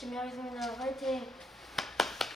열심히 하겠습니다. 화이팅!